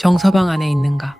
정서방 안에 있는가?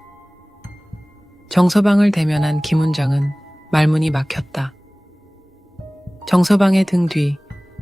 정서방을 대면한 김훈장은 말문이 막혔다. 정서방의 등 뒤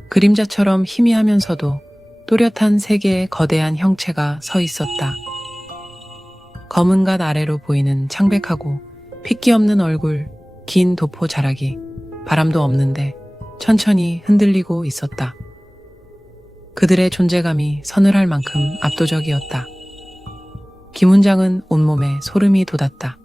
그림자처럼 희미하면서도 또렷한 세 개의 거대한 형체가 서 있었다. 검은 갓 아래로 보이는 창백하고 핏기 없는 얼굴, 긴 도포 자락이 바람도 없는데 천천히 흔들리고 있었다. 그들의 존재감이 서늘할 만큼 압도적이었다. 김훈장은 온몸에 소름이 돋았다.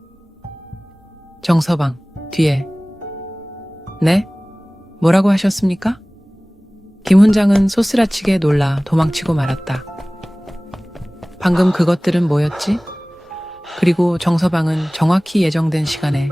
정서방, 뒤에. 네? 뭐라고 하셨습니까? 김훈장은 소스라치게 놀라 도망치고 말았다. 방금 그것들은 뭐였지? 그리고 정서방은 정확히 예정된 시간에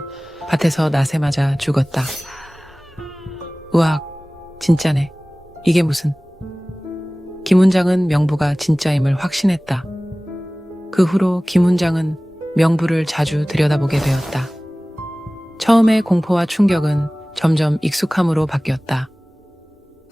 밭에서 낫에 맞아 죽었다. 으악, 진짜네. 이게 무슨. 김훈장은 명부가 진짜임을 확신했다. 그 후로 김훈장은 명부를 자주 들여다보게 되었다. 처음의 공포와 충격은 점점 익숙함으로 바뀌었다.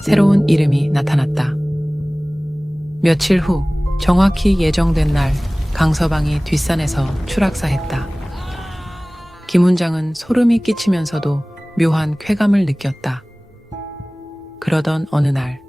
새로운 이름이 나타났다. 며칠 후 정확히 예정된 날 강서방이 뒷산에서 추락사했다. 김훈장은 소름이 끼치면서도 묘한 쾌감을 느꼈다. 그러던 어느 날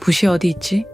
붓이 어디 있지?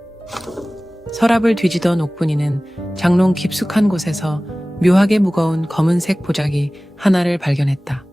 서랍을 뒤지던 옥분이는 장롱 깊숙한 곳에서 묘하게 무거운 검은색 보자기 하나를 발견했다.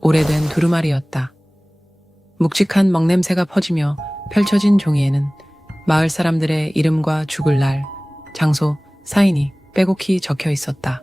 오래된 두루마리였다. 묵직한 먹냄새가 퍼지며 펼쳐진 종이에는 마을 사람들의 이름과 죽을 날, 장소, 사인이 빼곡히 적혀 있었다.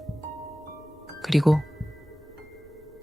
그리고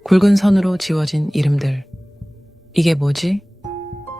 굵은 선으로 지워진 이름들. 이게 뭐지?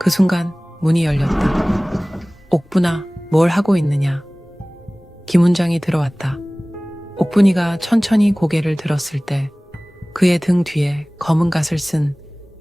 그 순간 문이 열렸다. 옥분아, 뭘 하고 있느냐? 김훈장이 들어왔다. 옥분이가 천천히 고개를 들었을 때 그의 등 뒤에 검은 갓을 쓴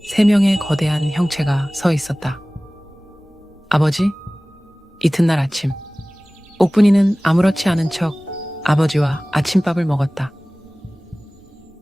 세 명의 거대한 형체가 서 있었다. 아버지? 이튿날 아침, 옥분이는 아무렇지 않은 척 아버지와 아침밥을 먹었다.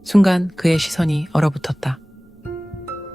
순간 그의 시선이 얼어붙었다.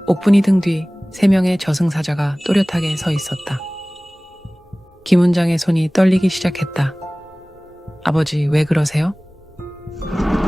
옥분이 등 뒤 세 명의 저승사자가 또렷하게 서 있었다. 김훈장의 손이 떨리기 시작했다. 아버지, 왜 그러세요?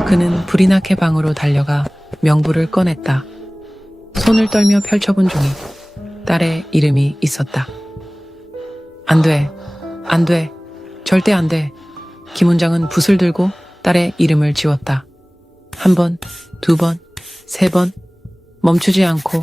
그는 불이 나게 방으로 달려가 명부를 꺼냈다. 손을 떨며 펼쳐본 종이 딸의 이름이 있었다. 안 돼, 안 돼, 절대 안 돼. 김훈장은 붓을 들고 딸의 이름을 지웠다. 한 번, 두 번, 세 번, 멈추지 않고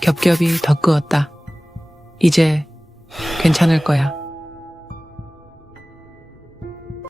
겹겹이 더 끄었다. 이제 괜찮을 거야.